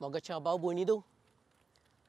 मोगाच्या भाव भयणीदो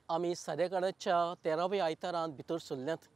आमी सादेकाडाच्या तेराव्या आयतारांत भितर सरल्यांत।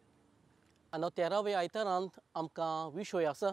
आनी हो तेराव्या आयतारांत आमकां विशय आसा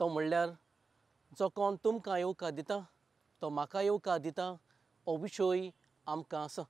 तो म्हणल्यार जो कोण तुमकां येवकार दिता तो म्हाका येवकार दिता हो विशय आमकां आसा।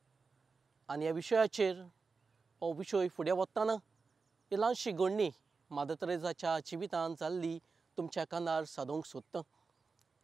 आनी ह्या विशयाचेर हो विशय फुडें वतना इल्लीशी घडणी मादर तेरेसाच्या जिवितांत जाल्ली तुमच्या कानार सादूंक सोदतां।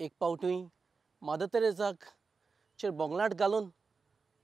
एक फावटी मादर चेर बोगलाट घालून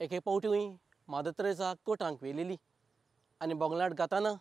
एके फावटी मादर तेरेसाक कोर्टांक व्हेलेली आनी बोगलाट घातना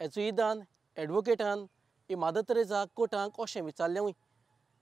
एजुईदान एडवोकेटान ही मादर तेरेसाक अशें विचारलेंवूय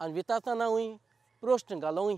आनी विचारतना वय प्रस्न घालो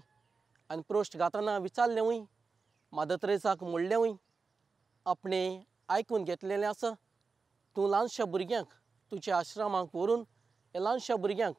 आनी प्रोश्न घातना विचारलें वय मादर तेरेसाक म्हणलें वय आपणें आयकून घेतलेलें आसा तूं ल्हानशा भुरग्यांक तुज्या आश्रमांक व्हरून ह्या ल्हानशा भुरग्यांक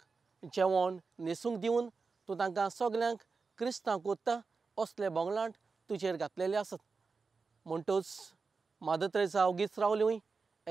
जेवण न्हेसूंक दिवन तूं तांकां सगल्यांक क्रिस्तांव कोत्ता असले बोगलांट तुजेर घातलेले आसात म्हणटच मादर तेरेसा ओगीच रावली वय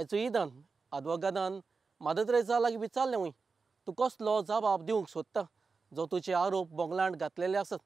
एजुइदान आदवोगादान मादर लागीं विचारलें वय तूं कसलो जबाब दिवंक सोदता जो तुजे आरोप बोगलांट घातलेले आसात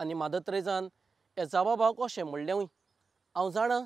आनी मादत्रेजान हे जबाबाक अशें म्हणलें हांव जाणा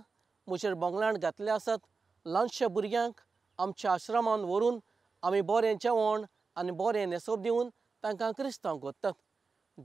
म्हजेर बोगलांट घातले आसात ल्हानशा भुरग्यांक आमच्या आश्रमांत व्हरून आमी बरें जेवण आनी बरें न्हेसप दिवन तांकां क्रिस्तांव कोत्तात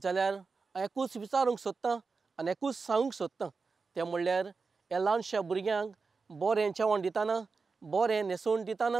जाल्यार एकूच विचारूंक सोदतां आनी एकूच सांगूंक सोदतां तें म्हणल्यार ह्या ल्हानशा भुरग्यांक बरें जेवण दिताना बरें न्हेसोवन दिताना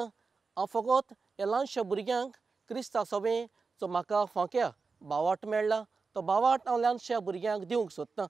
हांव फकत ह्या ल्हानशा भुरग्यांक क्रिस्ता सोबें जो म्हाका फांक्या बावाट मेळ्ळा तो बावाट हांव ल्हानशा भुरग्यांक दिवंक सोदतां.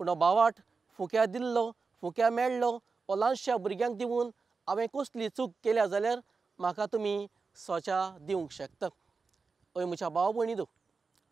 पूण हो बावाट फुक्या दिल्लो फुक्या मेळ्ळो हो ल्हानशा भुरग्यांक दिवन हांवें कसली चूक केल्या जाल्यार म्हाका तुमी सजा दिवंक शकता. हय म्हज्या भाव भयणीनो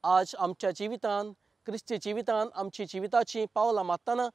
आज आमच्या जिवितांत क्रिस्ती जिवितांत आमची जिविताची पावलां मारतना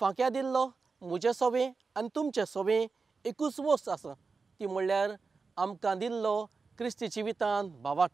फांक्या दिल्लो म्हजे सोबें आनी तुमचे सोबें एकूच वस्त आसा. ती म्हणल्यार आमकां दिल्लो क्रिस्ती जिवितांत भावाट.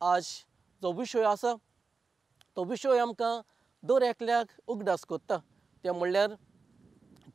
आज जो विशय आसा तो विशय आमकां दर एकल्याक उगडास कोत्ता तें म्हणल्यार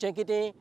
जें कितें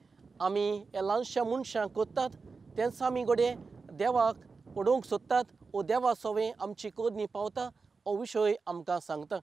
आमी ह्या ल्हानशा मनशांक कोत्तात तेंच आमी घडये देवाक पडोवंक सोदतात वो देवा सवें आमची कोरणी पावता हो विशय आमकां सांगता.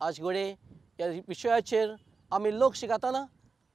आज ह्या विशयाचेर आमी लोक घातना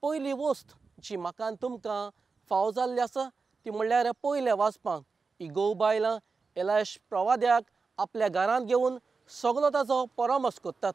पयली वस्त जी म्हाका आनी तुमकां फावो जाल्ली आसा ती म्हणल्यार पयल्या वाचपाक. ही गोव बायलां एलायश प्रवाद्याक आपल्या घरांत घेवन सगलो ताचो परामर्श कोत्तात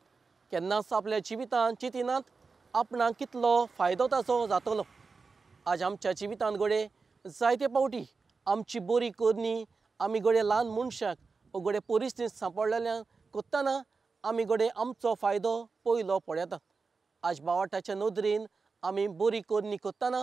केन्नाच आपल्या जिवितांत चिंतिनात आपणाक कितलो फायदो ताचो जातलो. आज आमच्या जिवितांत घोडये जायते फावटी आमची बरी करणी आमी घोडये ल्हान मनशाक वो घोडये परिस्थितींत सांपडलेल्यान कोत्ताना आमी कडेन आमचो फायदो पयलो पळयता आज बावाटाच्या नदरेन आमी बरी कोदणी कोत्ताना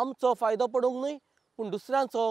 आमचो फायदो पडूंक न्हय पूण दुसऱ्यांचो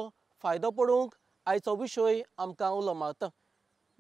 फायदो पडूंक आयचो विशय आमकां उलो मारता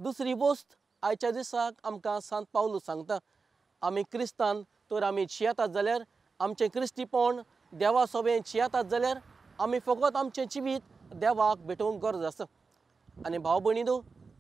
दुसरी वस्त आयच्या दिसाक आमकां सांत पावलो सांगता. आमी क्रिस्तान तर आमी जियेतात जाल्यार आमचें क्रिस्तीपण देवा सोबें जियेतात जाल्यार आमी फकत आमचें जिवीत देवाक भेटोवंक गरज आसा. आनी भाव भयणी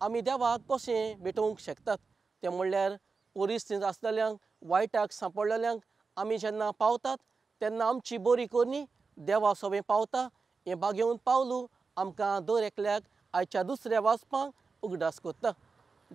आमी देवाक कशें भेटोवंक शकतात? तें म्हणल्यार परिस्थिती आसलेल्यांक वायटाक सांपडलेल्यांक आमी जेन्ना पावतात तेन्ना आमची बरी कोरणी देवा सोबें पावता. हें बागेवन पावलू आमकां दर एकल्याक आयच्या दुसऱ्या वाचपांक उगडास कोत्ता.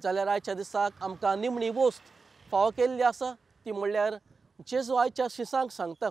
जाल्यार आयच्या दिसाक आमकां निमणी वस्त फावो केल्ली आसा ती म्हणल्यार जेजू आयच्या शिसांक सांगता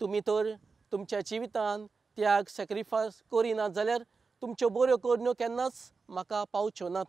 तुमी तर तुमच्या जिवितान त्याग सॅक्रिफायस करिनात जाल्यार तुमच्यो बऱ्यो कोरण्यो केन्नाच म्हाका पावच्यो नात.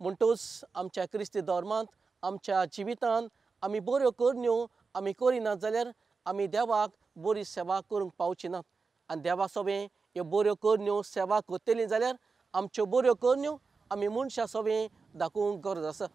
म्हणटच आमच्या क्रिस्ती धर्मांत आमच्या जिवितांत आमी बऱ्यो करण्यो आमी करिनात जाल्यार आमी देवाक बरी सेवा करूंक पावची नात आनी देवा सभें ह्यो बऱ्यो करण्यो सेवा करतली जाल्यार आमच्यो बऱ्यो करण्यो आमी मनशा सभें दाखोवंक गरज आसा.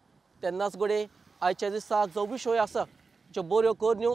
तेन्नाच घोडये आयच्या दिसाक जो विशय आसा ज्यो बऱ्यो करण्यो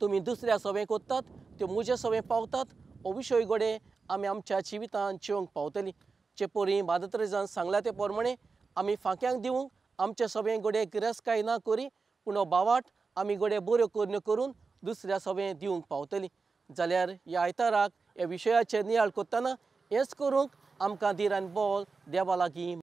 तुमी दुसऱ्या सभेक कोत्तात त्यो म्हजे सभेक पावतात हो विशय घोडये आमी आमच्या जिवितांत जिवंक पावतली. जे परी मादत्रेजान सांगला ते प्रमाणे आमी फांक्यांक दिवंक आमचे सभेक घोडये गिरेस्तकाय ना करी पूण हो बावाट आमी गोडे बऱ्यो कोदण्यो करून दुसऱ्या सभेक दिवंक पावतली. जाल्यार ह्या आयताराक ह्या विशयाचेर नियाळ करतना हेंच करूंक आमकां धीर आनी बोल देवा लागीं